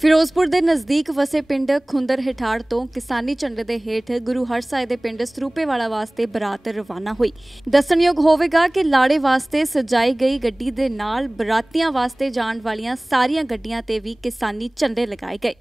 ਫਿਰੋਜ਼ਪੁਰ ਦੇ ਨਜ਼ਦੀਕ ਵਸੇ ਪਿੰਡ ਖੁੰਦਰ ਹਿਠਾੜ ਤੋਂ ਕਿਸਾਨੀ ਝੰਡੇ ਦੇ ਹੇਠ ਗੁਰੂ ਹਰਸਾਏ ਦੇ ਪਿੰਡ ਸਰੂਪੇਵਾਲਾ ਵਾਸਤੇ ਬਰਾਤ ਰਵਾਨਾ ਹੋਈ। ਦੱਸਣਯੋਗ ਹੋਵੇਗਾ ਕਿ ਲਾੜੇ ਵਾਸਤੇ ਸਜਾਈ ਗਈ ਗੱਡੀ ਦੇ ਨਾਲ ਬਰਾਤੀਆਂ ਵਾਸਤੇ ਜਾਣ ਵਾਲੀਆਂ ਸਾਰੀਆਂ ਗੱਡੀਆਂ ਤੇ ਵੀ ਕਿਸਾਨੀ ਝੰਡੇ ਲਗਾਏ ਗਏ।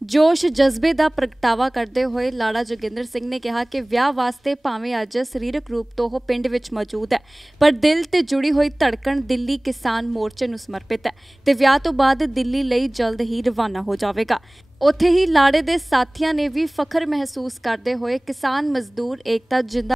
ਜੋਸ਼ ਜਜ਼ਬੇ ਦਾ ਪ੍ਰਗਟਾਵਾ ਕਰਦੇ ਹੋਏ ਲਾੜਾ ਜੋਗਿੰਦਰ ਸਿੰਘ ਨੇ ਕਿਹਾ ਕਿ ਵਿਆਹ ਵਾਸਤੇ ਭਾਵੇਂ ਅੱਜ ਸਰੀਰਕ ਰੂਪ ਤੋਂ ਉਹ ਪਿੰਡ ਵਿੱਚ ਮੌਜੂਦ ਹੈ, ਪਰ ਦਿਲ ਤੇ ਜੁੜੀ ਹੋਈ ਧੜਕਣ ਦਿੱਲੀ ਕਿਸਾਨ ਮੋਰਚੇ ਨੂੰ ਸਮਰਪਿਤ ਹੈ ਤੇ ਵਿਆਹ ਤੋਂ ਬਾਅਦ ਦਿੱਲੀ ਲਈ ਜਲਦ ਹੀ ਰਵਾਨਾ ਹੋ ਜਾਵੇਗਾ। ਉੱਥੇ ਹੀ ਲਾੜੇ ਦੇ ਸਾਥੀਆਂ ਨੇ ਵੀ ਫਖਰ ਮਹਿਸੂਸ ਕਰਦੇ ਹੋਏ ਕਿਸਾਨ ਮਜ਼ਦੂਰ ਏਕਤਾ ਜਿੰਦਾ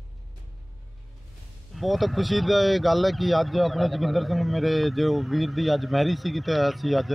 ਬਹੁਤ ਖੁਸ਼ੀ ਦੀ ਗੱਲ ਹੈ ਕਿ ਅੱਜ ਆਪਣੇ ਜੋਗਿੰਦਰ ਸਿੰਘ ਮੇਰੇ ਜੋ ਵੀਰ ਦੀ ਅੱਜ ਮੈਰਿਜ ਸੀਗੀ ਤੇ ਅਸੀਂ ਅੱਜ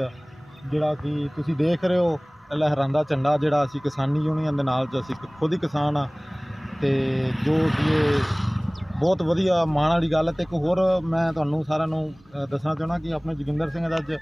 ਜਿਹੜਾ ਕਿ ਤੁਸੀਂ ਦੇਖ ਰਹੇ ਹੋ ਲਹਿਰਾਂਦਾ ਝੰਡਾ ਜਿਹੜਾ ਅਸੀਂ ਕਿਸਾਨੀ ਯੂਨੀਅਨ ਦੇ ਨਾਲ ਜੋ ਅਸੀਂ ਖੁਦ ਹੀ ਕਿਸਾਨ ਆ ਤੇ ਜੋ ਕਿ ਬਹੁਤ ਵਧੀਆ ਮਾਣ ਵਾਲੀ ਗੱਲ ਹੈ ਤੇ ਇੱਕ ਹੋਰ ਮੈਂ ਤੁਹਾਨੂੰ ਸਾਰਿਆਂ ਨੂੰ ਦੱਸਣਾ ਚਾਹੁੰਦਾ ਕਿ ਆਪਣੇ ਜੋਗਿੰਦਰ ਸਿੰਘ ਦਾ ਅੱਜ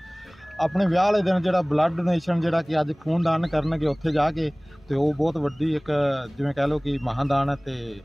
ਆਪਣੇ ਵਿਆਹ ਵਾਲੇ ਦਿਨ ਜਿਹੜਾ ਬਲੱਡ ਡੋਨੇਸ਼ਨ ਜਿਹੜਾ ਕਿ ਅੱਜ ਖੂਨ ਦਾਨ ਕਰਨਗੇ ਉੱਥੇ ਜਾ ਕੇ ਤੇ ਉਹ ਬਹੁਤ ਵੱਡੀ ਇੱਕ, ਜਿਵੇਂ ਕਹਿ ਲਓ ਕਿ ਮਹਾਦਾਨ ਹੈ ਤੇ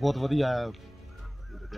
ਬਹੁਤ ਵਧੀਆ ਹੈ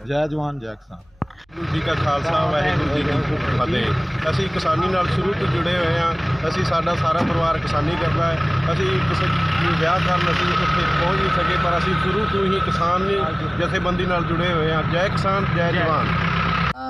ਜੈ ਜਵਾਨ, ਜੈ ਕਿਸਾਨ। ਵਾਹਿਗੁਰੂ ਜੀ ਕਾ ਖਾਲਸਾ ਵਾਹਿਗੁਰੂ ਜੀ ਕੀ ਫਤਿਹ। ਅਸੀਂ ਕਿਸਾਨੀ ਨਾਲ ਸ਼ੁਰੂ ਤੋਂ ਜੁੜੇ ਹੋਏ ਹਾਂ। ਅਸੀਂ ਸਾਡਾ ਸਾਰਾ ਪਰਿਵਾਰ ਕਿਸਾਨੀ ਕਰਦਾ ਹੈ। ਅਸੀਂ ਕਿਸੇ ਨੂੰ ਵਿਆਹ ਕਰਨ ਅਸੀਂ ਉੱਥੇ ਪਹੁੰਚ ਨਹੀਂ ਸਕੇ ਪਰ ਅਸੀਂ ਸ਼ੁਰੂ ਤੋਂ ਹੀ ਕਿਸਾਨੀ ਜਥੇਬੰਦੀ ਨਾਲ ਜੁੜੇ ਹੋਏ ਹਾਂ। ਜੈ ਕਿਸਾਨ ਜੈ ਜਵਾਨ।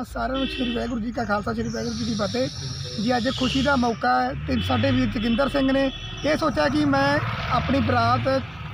ਸਾਰਿਆਂ ਨੂੰ ਸ਼੍ਰੀ ਵਾਹਿਗੁਰੂ ਜੀ ਕਾ ਖਾਲਸਾ ਸ਼੍ਰੀ ਵਾਹਿਗੁਰੂ ਜੀ ਕੀ ਫਤਿਹ। ਜੀ ਅੱਜ ਖੁਸ਼ੀ ਦਾ ਮੌਕਾ ਹੈ ਤੇ ਸਾਡੇ ਵੀਰ ਜੋਗਿੰਦਰ ਸਿੰਘ ਨੇ ਇਹ ਸੋਚਿਆ ਕਿ ਮੈਂ ਆਪਣੀ ਬਰਾਤ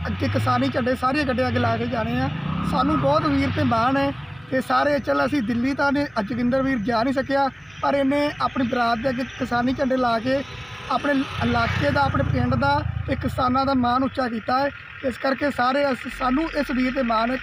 ਅੱਗੇ ਕਿਸਾਨੀ ਝੰਡੇ ਸਾਰੀਆਂ ਗੱਡੇ ਅੱਗੇ ਲਾ ਕੇ ਜਾਣੇ ਆ। ਸਾਨੂੰ ਬਹੁਤ ਵੀਰ ਤੇ ਮਾਣ ਹੈ ਤੇ ਸਾਰੇ ਚੱਲ ਅਸੀਂ ਦਿੱਲੀ ਤਾਂ ਨੇ, ਅੱਜ ਜੋਗਿੰਦਰ ਵੀਰ ਜਾ ਨਹੀਂ ਸਕਿਆ, ਪਰ ਇਹਨੇ ਆਪਣੀ ਬਰਾਤ ਦੇ ਅੱਗੇ ਕਿਸਾਨੀ ਝੰਡੇ ਲਾ ਕੇ ਆਪਣੇ ਇਲਾਕੇ ਦਾ, ਆਪਣੇ ਪਿੰਡ ਦਾ ਤੇ ਕਿਸਾਨਾਂ ਦਾ ਮਾਣ ਉੱਚਾ ਕੀਤਾ ਹੈ। ਇਸ ਕਰਕੇ ਸਾਰੇ ਅਸੀਂ- ਸਾਨੂੰ ਇਸ ਵੀਰ ਤੇ ਮਾਣ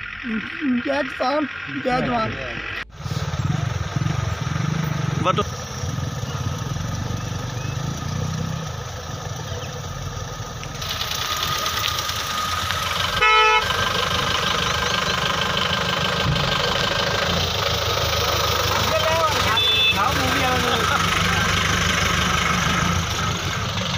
ਜੈ ਕਿਸਾਨ, ਜੈ ਜਵਾਨ।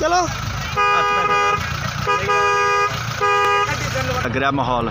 ਚਲੋ ਲੱਗ ਰਿਹਾ ਮਾਹੌਲ